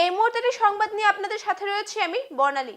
এই মুহূর্তে সংবাদ নিয়ে আপনাদের সাথে রয়েছে আমি, বর্ণালী।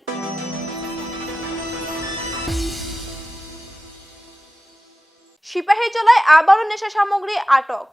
সিপাহী জেলায় আবারও নেশা সামগ্রী আটক।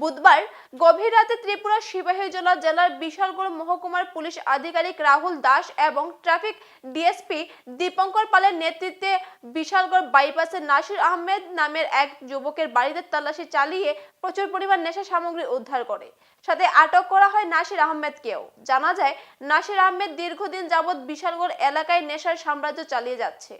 বুধবার গভীর রাতে ত্রিপুরা সিপাহীজলা জেলার বিশালগড় মহকুমার পুলিশ আধিকারিক রাহুল দাস এবং ট্রাফিক ডিএসপি দীপঙ্কর পালের নেতৃত্বে বিশালগড় বাইপাসে নাসির আহমেদ নামের এক যুবকের বাড়িতে তল্লাশি চালিয়ে প্রচুর পরিমাণ নেশা সামগ্রী উদ্ধার করে। সাথে আটক করা হয় নাসির আহমেদকেও। জানা যায়, নাসির আহমেদ দীর্ঘদিন যাবৎ বিশালগড় এলাকায় নেশার সাম্রাজ্য চালিয়ে যাচ্ছে।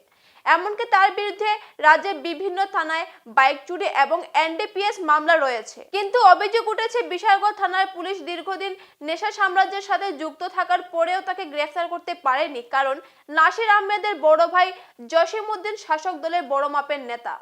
এমনকি তার বিরুদ্ধে রাজ্যের বিভিন্ন থানায় বাইক চুরি এবং এনডিপিএস মামলা রয়েছে। কিন্তু অভিযোগ উঠেছে, বিশালগড় থানার পুলিশ দীর্ঘদিন নেশা সাম্রাজ্যের সাথে যুক্ত থাকার পরেও তাকে গ্রেফতার করতে পারেনি, কারণ নাসির আহমেদের বড় ভাই জসিমউদ্দিন শাসক দলের বড় মাপের নেতা।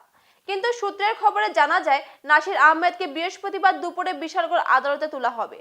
কিন্তু সূত্রের খবরে জানা যায়, নাসির আহমেদকে বৃহস্পতিবার দুপুরে বিশালগড় আদালতে তোলা হবে।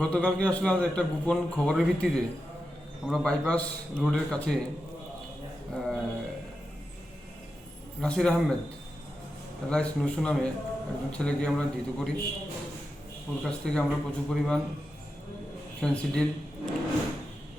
গতকালকে আসলে একটা গোপন খবরের ভিত্তিতে আমরা বাইপাস রোডের কাছে নাসির আহমেদ এলাইস নসু নামে একজন ছেলেকে আমরা ধৃত করি। ওর কাছ থেকে আমরা প্রচুর পরিমাণ ফেন্সিডিল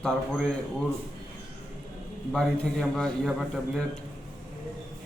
তারপরে ওর বাড়ি থেকে আমরা ইয়াবা ট্যাবলেট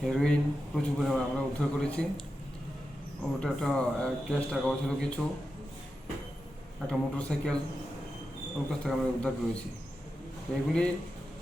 হেরোইন প্রচুর পরিমাণ আমরা উদ্ধার করেছি। ওটা একটা ক্যাশ টাকাও ছিল কিছু। একটা মোটরসাইকেল ওর কাছ থেকে আমরা উদ্ধার করেছি। এগুলি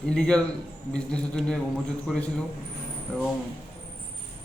ইলিগাল বিজনেসের জন্য মজুত করেছিল এবং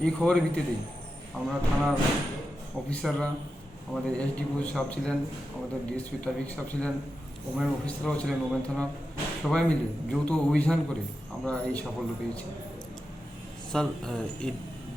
এই খবরের ভিত্তিতেই আমরা থানার অফিসাররা আমাদের এসডিপো সাহেব ছিলেন, আমাদের ডিএসপি ট্রাফিক সাহেব ছিলেন, ওমেন অফিসাররাও ছিলেন ওমেন থানার সবাই মিলে যৌথ অভিযান করে আমরা এই সাফল্য পেয়েছি। স্যার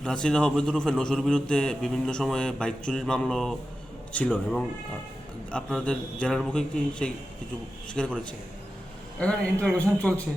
নাসির আহমেদ রুফে নসুর বিরুদ্ধে বিভিন্ন সময়ে বাইক চুরির মামলা ছিল এবং আপনাদের জেলার মুখে কি সেই কিছু স্বীকার করেছে? এখানে ইন্টারোগেশন চলছে।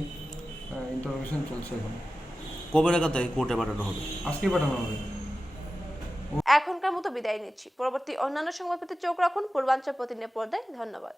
হ্যাঁ, ইন্টারোগেশন চলছে এখন। কবে নাগাদ কোর্টে পাঠানো হবে? আজকে পাঠানো হবে। এখনকার মতো বিদায় নিচ্ছি। পরবর্তী অন্যান্য সংবাদ পেতে চোখ রাখুন। পূর্বাঞ্চল প্রতিদিনের পর্দায় ধন্যবাদ।